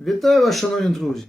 Вітаю вас, шановні друзі.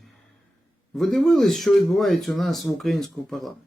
Ви дивились, що відбувається у нас в українському парламенті?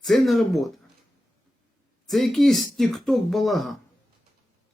Це не робота. Це якийсь тік-ток балаган.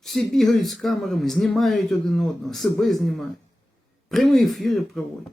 Всі бігають з камерами, знімають один одного, себе знімають. Прямі ефіри проводять.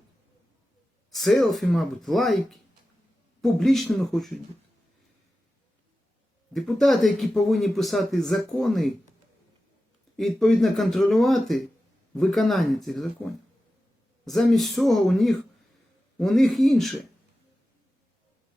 Селфі, мабуть, лайки. Публічними хочуть бути. Депутати, які повинні писати закони і відповідно контролювати виконання цих законів. Замість цього у них, у них інше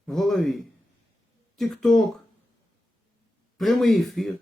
в голові. Тік-ток, прямий ефір,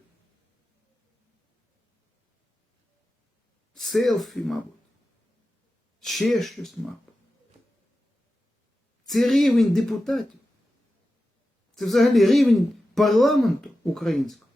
селфі, мабуть, ще щось, мабуть. Це рівень депутатів. Це взагалі рівень парламенту українського.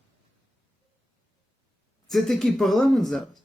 Це такий парламент зараз.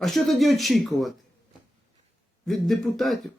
А що тоді очікувати від депутатів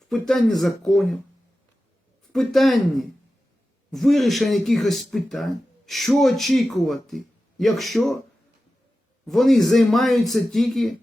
в питанні законів, в питанні вирішення якихось питань? Що очікувати, якщо вони займаються тільки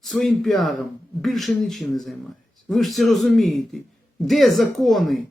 своїм піаром, більше нічим не займаються? Ви ж це розумієте. Де закони,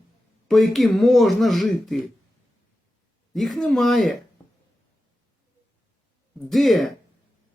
по яким можна жити? Їх немає. Де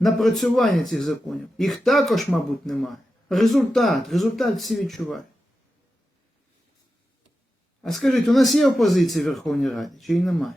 напрацювання цих законів? Їх також, мабуть, немає. Результат, результат всі відчувають. А скажіть, у нас є опозиція в Верховній Раді, чи її немає?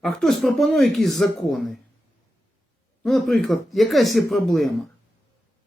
А хтось пропонує якісь закони. Ну, наприклад, якась є проблема.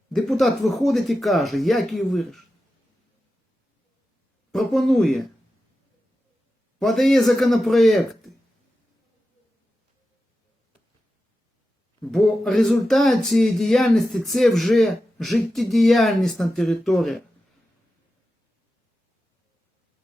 Депутат виходить і каже, як її вирішити. Пропонує подає законопроекти. Бо результат цієї діяльності це вже життєдіяльність на територіях.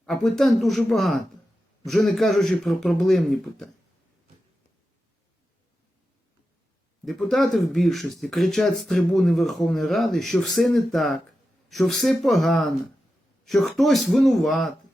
А питань дуже багато, вже не кажучи про проблемні питання. Депутати в більшості кричать з трибуни Верховної Ради, що все не так, що все погано, що хтось винуватий.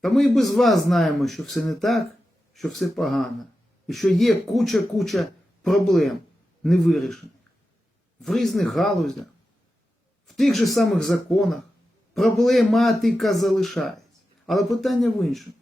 Та ми і без вас знаємо, що все не так, що все погано. І що є куча-куча проблем невирішених. В різних галузях, в тих же самих законах. Проблематика залишається. Але питання в іншому.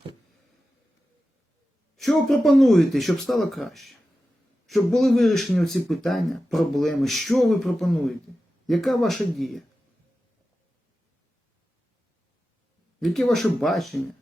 Що ви пропонуєте, щоб стало краще? Щоб були вирішені ці питання, проблеми? Що ви пропонуєте? Яка ваша дія? Яке ваше бачення?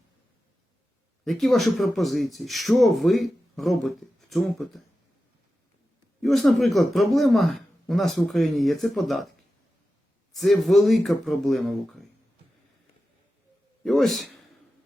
Які ваші пропозиції? Що ви робите в цьому питанні? І ось, наприклад, проблема у нас в Україні є це податки. Це велика проблема в Україні. І ось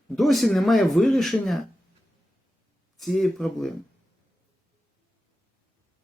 досі немає вирішення цієї проблеми.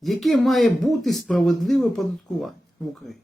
Яке має бути справедливе податкування в Україні?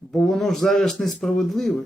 Бо воно ж зараз несправедливе.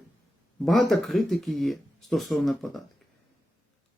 Багато критики є стосовно податків.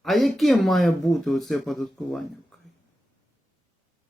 А яке має бути оце оподаткування в Україні?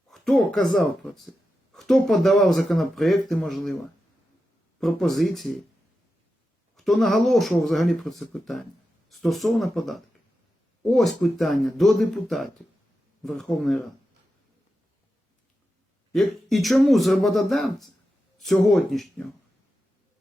Хто казав про це? Хто подавав законопроекти, можливо, пропозиції? Хто наголошував взагалі про це питання стосовно податків? Ось питання до депутатів Верховної Ради. І чому з роботодавця сьогоднішнього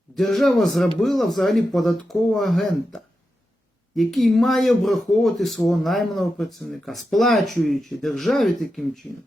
держава зробила взагалі податкового агента? Який має обраховувати свого найманого працівника, сплачуючи державі таким чином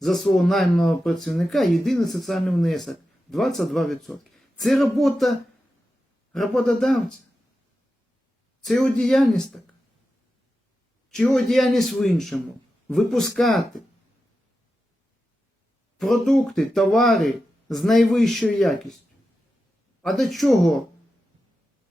за свого найманого працівника єдиний соціальний внесок 22%. Це робота роботодавця. Це його діяльність така. Чи його діяльність в іншому? Випускати продукти, товари з найвищою якістю. А до чого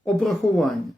обрахування?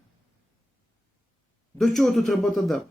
До чого тут роботодавець?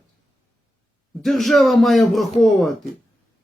Держава має обраховувати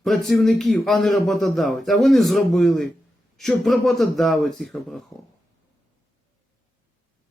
працівників, а не роботодавець. А вони зробили, щоб роботодавець їх обраховував.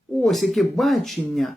Ось яке бачення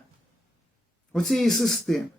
оцієї системи.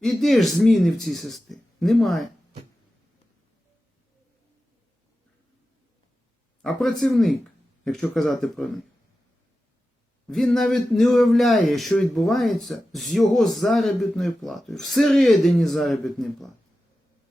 І де ж зміни в цій системі? Немає. А працівник, якщо казати про них, Він навіть не уявляє, що відбувається з його заробітною платою, всередині заробітної плати.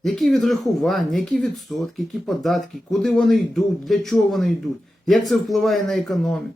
Які відрахування, які відсотки, які податки, куди вони йдуть, для чого вони йдуть, як це впливає на економіку.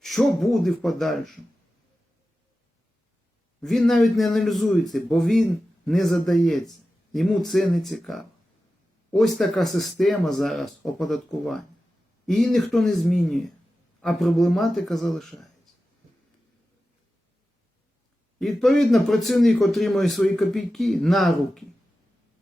Що буде в подальшому? Він навіть не аналізує це, бо він не задається. Йому це не цікаво. Ось така система зараз оподаткування. Її ніхто не змінює, а проблематика залишається. І відповідно працівник отримує свої копійки на руки.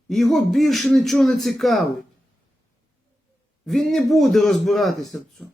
Його більше нічого не цікавить. Він не буде розбиратися в цьому.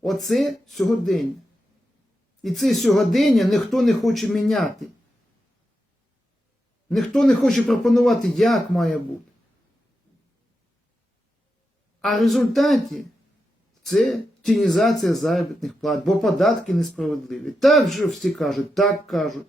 Оце сьогодення. І це сьогодення ніхто не хоче міняти. Ніхто не хоче пропонувати, як має бути. А в результаті це тінізація заробітних плат, бо податки несправедливі. Так же всі кажуть, так кажуть.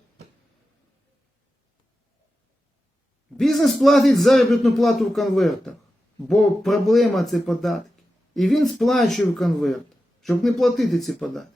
Бізнес платить заробітну плату в конвертах, бо проблема це податки. І він сплачує в конверт, щоб не платити ці податки.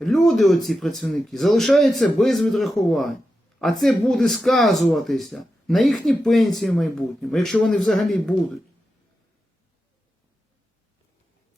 Люди, оці працівники, залишаються без відрахувань. А це буде сказуватися на їхні пенсії в майбутньому, якщо вони взагалі будуть.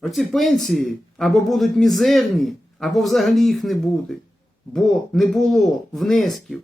Оці пенсії або будуть мізерні, або взагалі їх не буде. Бо не було внесків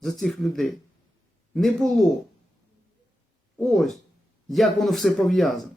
за цих людей. Не було. Ось як воно все пов'язане.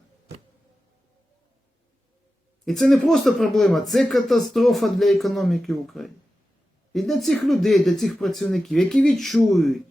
І це не просто проблема, це катастрофа для економіки України. І для цих людей, для цих працівників, які відчують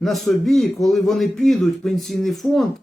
на собі, коли вони підуть в пенсійний фонд,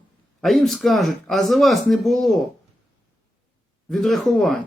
а їм скажуть, а за вас не було відрахувань.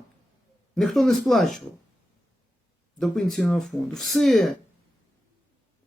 Ніхто не сплачував до пенсійного фонду. Все.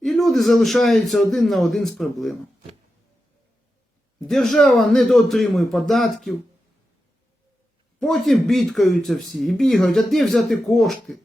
І люди залишаються один на один з проблемами. Держава не доотримує податків. Потім бідкаються всі і бігають, а де взяти кошти?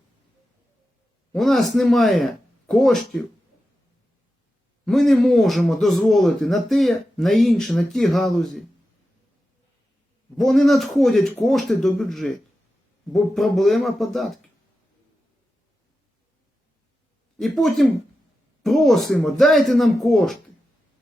У нас немає коштів. Ми не можемо дозволити на те, на інше, на ті галузі. Бо не надходять кошти до бюджету. Бо проблема податків. І потім просимо, дайте нам кошти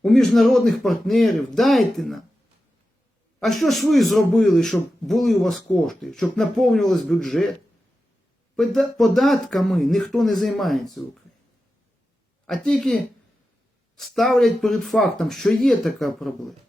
у міжнародних партнерів, дайте нам. А що ж ви зробили, щоб були у вас кошти, щоб наповнювався бюджет? Податками ніхто не займається в Україні. А тільки ставлять перед фактом, що є така проблема.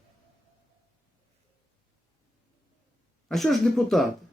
А що ж депутати?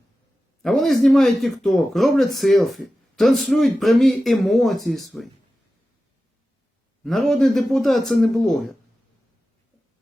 А вони знімають TikTok, роблять селфі, транслюють прямі емоції свої. Народний депутат це не блогер.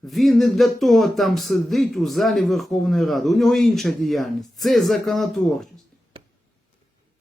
Він не для того там сидить у залі Верховної Ради. У нього інша діяльність. Це законотворчість.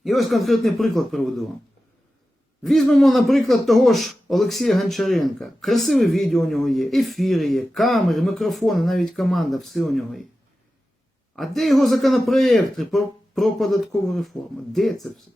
І ось конкретний приклад приведу вам. Візьмемо, наприклад, того ж Олексія Гончаренка. Красиве відео у нього є, ефіри є, камери, мікрофони, навіть команда, все у нього є. А де його законопроекти про, про податкову реформу? Де це все?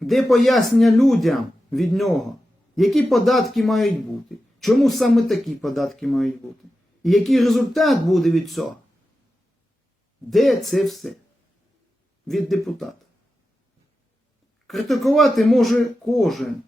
Де пояснення людям від нього, які податки мають бути? Чому саме такі податки мають бути? І який результат буде від цього? Де це все? Від депутата. Критикувати може кожен.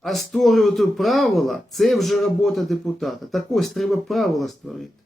А створювати правила це вже робота депутата. Так ось треба правила створити,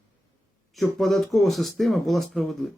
щоб податкова система була справедлива.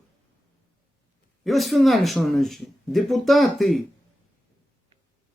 І ось фінальне, шановні, депутати,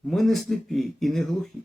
ми не сліпі і не глухі.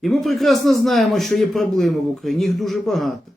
І ми прекрасно знаємо, що є проблеми в Україні, їх дуже багато.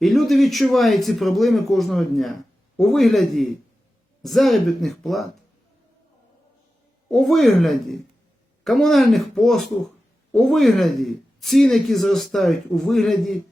І люди відчувають ці проблеми кожного дня у вигляді заробітних плат, у вигляді комунальних послуг, у вигляді цін, які зростають, у вигляді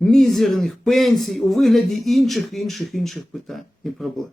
мізерних пенсій, у вигляді інших інших інших питань і проблем.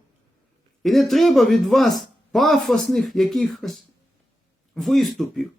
І не треба від вас пафосних якихось виступів.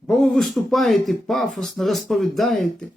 Бо ви виступаєте пафосно, розповідаєте,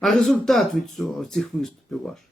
а результат від цього, цих виступів ваших.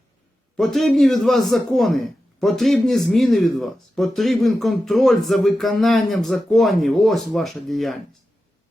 Потрібні від вас закони, потрібні зміни від вас, потрібен контроль за виконанням законів. Ось ваша діяльність.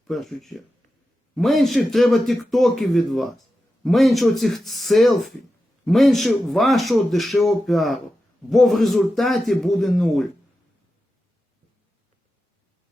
В першу чергу. Менше треба тіктоків від вас, менше оцих селфі, менше вашого дешевого піару, бо в результаті буде нуль.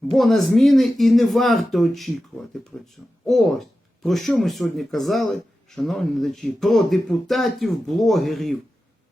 Бо на зміни і не варто очікувати про цьому. Ось про що ми сьогодні казали, шановні глядачі, про депутатів, блогерів,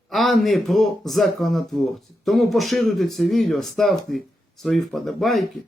а не про законотворців. Тому поширюйте це відео, ставте свої вподобайки,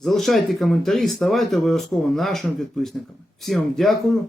залишайте коментарі, ставайте обов'язково нашими підписниками. Всім вам дякую